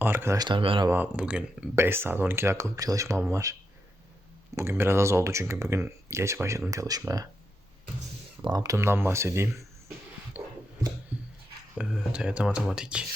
Arkadaşlar merhaba. Bugün 5 saat 12 dakikalık çalışmam var. Bugün biraz az oldu çünkü bugün geç başladım çalışmaya. Ne yaptığımdan bahsedeyim. Ee, TYT matematik.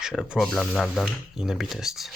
Şöyle problemlerden yine bir test.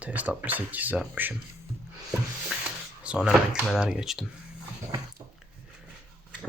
Test 68 yapmışım. Sonra ben kümeler geçtim. Ee,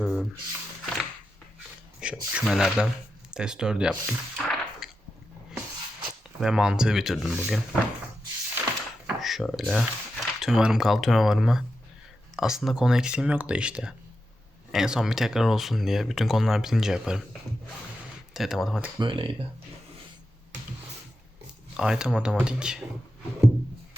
şöyle kümelerden test 4 yaptım. Ve mantığı bitirdim bugün. Şöyle. Tüm varım kaldı tüm varımı. Aslında konu eksiğim yok da işte. En son bir tekrar olsun diye bütün konular bitince yaparım. TET matematik böyleydi. AYT matematik.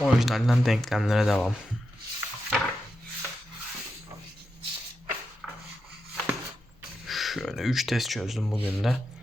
Orijinalden denklemlere devam. Şöyle 3 test çözdüm bugün de.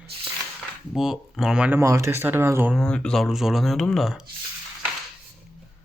Bu normalde mavi testlerde ben zorlan zor, zorlanıyordum da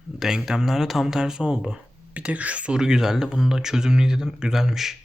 denklemlerde tam tersi oldu. Bir tek şu soru güzeldi. Bunu da çözümlü dedim. Güzelmiş.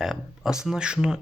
Yani aslında şunu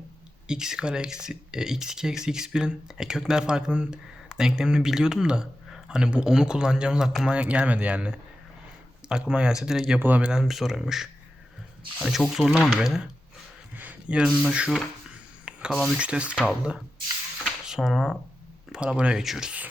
x kare eksi e, x2 eksi x1'in e, kökler farkının denklemini biliyordum da hani bu onu kullanacağımız aklıma gelmedi yani. Aklıma gelse direkt yapılabilen bir soruymuş. Hani çok zorlamadı beni. Yarın da şu kalan 3 test kaldı. Sonra parabola geçiyoruz.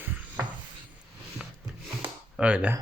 Öyle.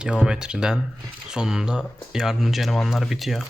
Geometriden sonunda yardımcı elemanlar bitiyor.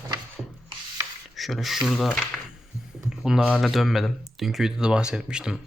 Şöyle şurada bunlar hala dönmedim. Dünkü videoda bahsetmiştim.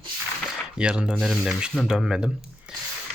Yarın dönerim demiştim de dönmedim.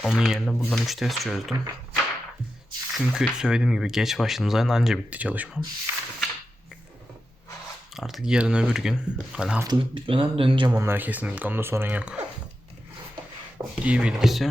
Onun yerine buradan 3 test çözdüm. Çünkü söylediğim gibi geç başladım zaten anca bitti çalışmam. Artık yarın öbür gün hani haftalık bitmeden döneceğim onlara kesinlikle onda sorun yok. İyi bilgisi.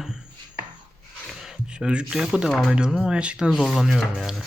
Sözlükte yapı devam ediyorum ama gerçekten zorlanıyorum yani.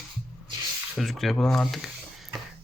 Sözlükte yapıdan artık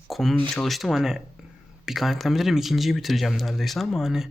konunu çalıştım hani bir kaynaktan bilirim ikinciyi bitireceğim neredeyse ama hani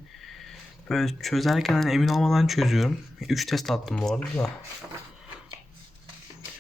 böyle çözerken hani emin olmadan çözüyorum. 3 test attım bu arada da.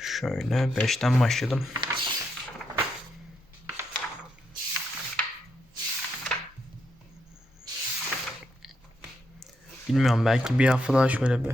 Şöyle 5'ten başladım. Bilmiyorum belki bir hafta daha şöyle bir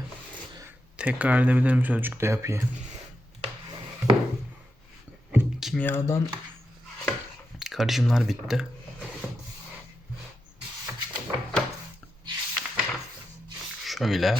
tekrar edebilirim sözcükte yapıyı. Kimyadan karışımlar bitti. Şöyle.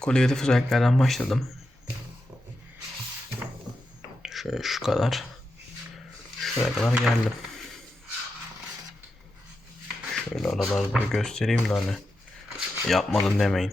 Koligatif özelliklerden başladım. Şöyle şu kadar. Şuraya kadar geldim. Şöyle aralarda da göstereyim de hani yapmadın demeyin.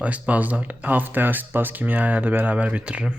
Asit bazlar. Haftaya asit baz kimya yerde beraber bitiririm.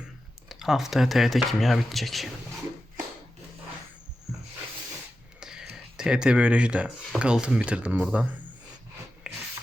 Haftaya TET kimya bitecek. TET biyoloji de kalıtım bitirdim buradan.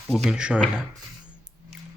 Bugün şöyle.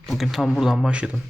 Bugün tam buradan başladım.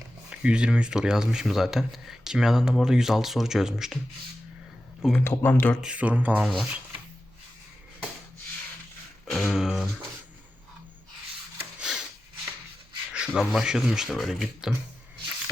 123 soru yazmışım zaten. Kimyadan da bu arada 106 soru çözmüştüm. Bugün toplam 400 sorum falan var. Şuradan başladım işte böyle gittim.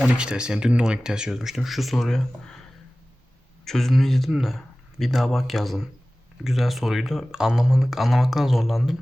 12 test yani dün de 12 test çözmüştüm. Şu soruya çözümlü dedim de bir daha bak yazdım. Güzel soruydu. Anlamadık, anlamaktan zorlandım.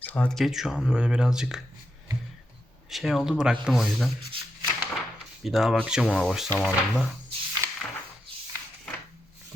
Saat geç şu an böyle birazcık şey oldu bıraktım o yüzden. Bir daha bakacağım ona boş zamanımda.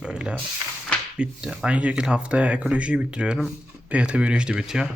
Böyle bitti. Aynı şekilde haftaya ekolojiyi bitiriyorum. PYT biyoloji de bitiyor.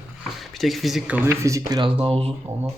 Bir tek fizik kalıyor. Fizik biraz daha uzun. Onu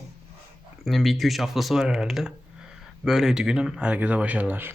yine bir 2-3 haftası var herhalde. Böyleydi günüm. Herkese başarılar.